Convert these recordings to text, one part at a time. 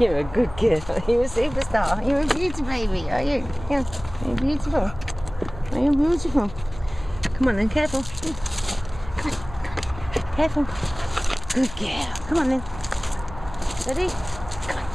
You're a good kid. You're a superstar. You're a beauty baby, are you? Yeah. You're beautiful. Are you beautiful? Come on then, careful. Come on, come on. Careful. Good girl. Come on then. Ready? Come on.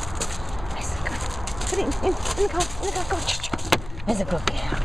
Yes, come on. Put it in, in, in the car. In the car. Go. There's a good girl.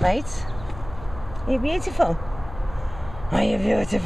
Right? You're beautiful. Are you beautiful?